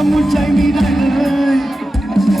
คมมุ่ใจไม่ได้เลย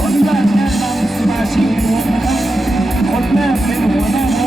คนแญาตแนะนำสมาชิกหัวงนะครับคนแรกเป็นหัวหน้า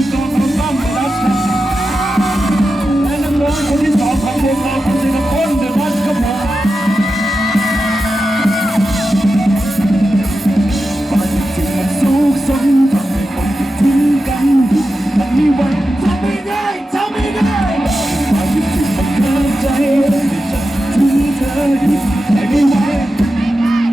คุณกองคุณป้อมไปแล้และน้องคนที่สองของวงเรา